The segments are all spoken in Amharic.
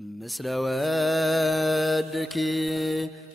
ምስለ ወልድኪ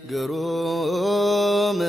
ግሩም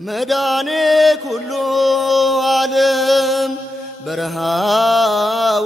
መዳኔ ኩሉ ዓለም በረሃ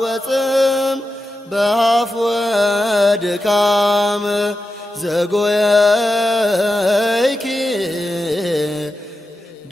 ወፅም በአፍ ወድካም ዘጎየይኪ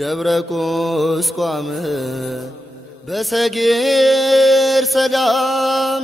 ደብረ ቁስቋም በሰጌር ሰላም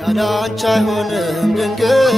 ያዳንቻ አይሆንም ድንግል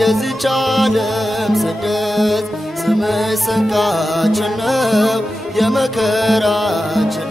የዚች ዓለም ስደት። ስምሽ ስንቃችን ነው የመከራችን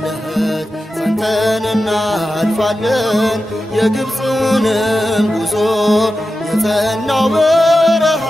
ጸንተን እናልፋለን። የግብፅንም ጉዞ የጸናው በረሃ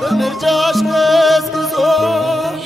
በምርጃሽ ገዝግዞ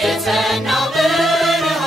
የጸናው በረሃ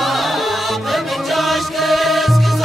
በምልጃሽ ገዝግዞ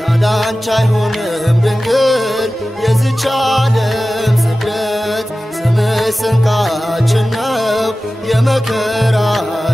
ያዳንቻ አይሆንም ድንግል የዚች ዓለም ስደት ስምሽ ስንቃችን ነው የመከራችን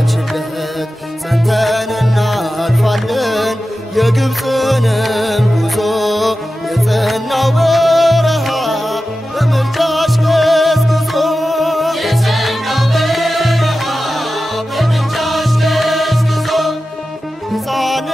የግብፅንም ጉዞ የጸናው በረሃ በምልጃሽ ገዝግዞ ሕፃንና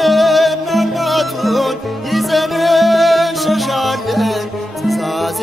እናቱን ይዘን እንሸሻለን። ትእዛዜ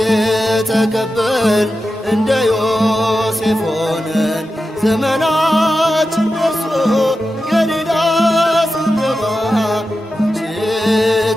ተቀበል እንደ ዮሴፍ ሆነን ዘመናችን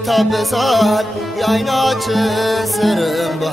ታበሳል የዓይናችን ስር እምባ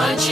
አንቺ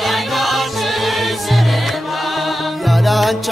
የዓይናችን ስር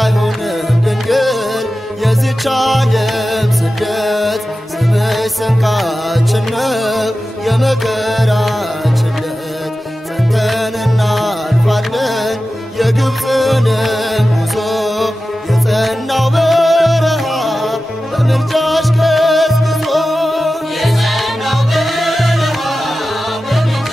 አይሆንም ድንግል የዚች ዓለም ስደት ስምሽ ስንቃችን ነው የመከራችን ለት ጸንተን እናልፋለን የግብፅንም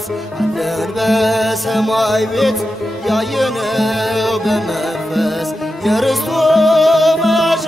ቢፈርስ አለን በሰማይ ቤት ያየነው በመንፈስ የርስቶ መያዣ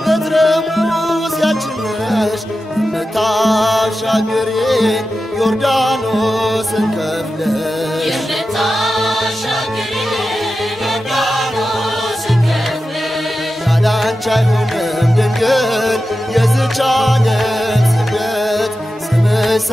በትረ ሙሴያችን ነሽ የምታሻግሪን ዮርዳኖስን ከፍለሽ የምታሻግሪ ዮርዳኖስን ከፍለሽ ያላንቺ አይሆንም ድንግል ዓለም ስደት ስምሽ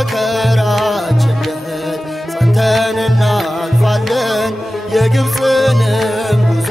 የመከራችን ለት ጸንተን እናልፋለን። የግብፅንም ጉዞ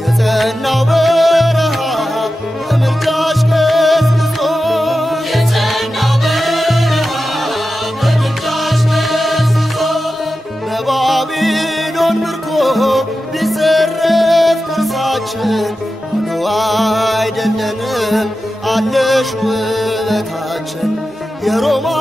የጸናው በረሃ በምልጃሽ ገዝግዞ በባቢሎን ምርኮ ቢዘረፍ ቅርሳችን ባዶ አይደለንም። አለሽ ውበታችን የሮማን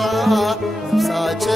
ነፍሳችን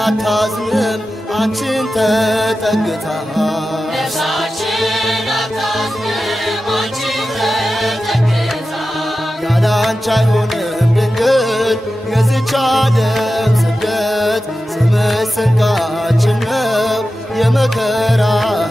አታዝንም አንቺን ተጠግታ። ተጠግታ። ያላንቺ አይሆንም ድንግል የዚች ዓለም ስደት ስምሽ ስንቃችን ነው የመከራችን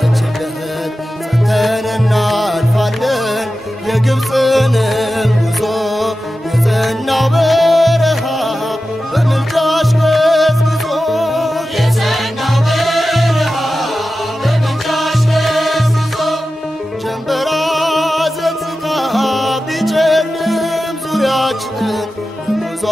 የጉዟችን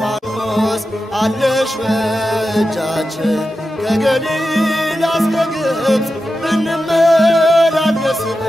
ፋኖስ አለሽ በእጃችን። ከገሊላ እስከ ግብፅ ብንመላለስም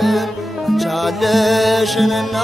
አንቻለሽንና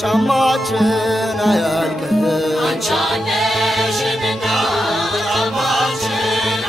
ጫማችን አያልቅም። አንቺ አለሽንና ጫማችን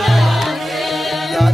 አያልቅም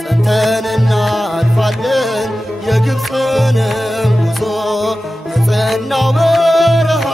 ጸንተን እናልፋለን። የግብፅንም ጉዞ የጸናው በረሃ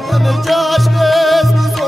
በምልጃሽ ገዝግዞ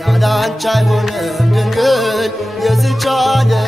ያለ አንቺ አይሆንም ድንግል የዚች ዓለም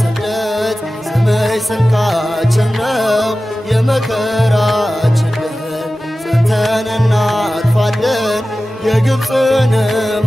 ስደት ስምሽ ስንቃችን ነው የመከራችን ጸንተን እና የግብፅንም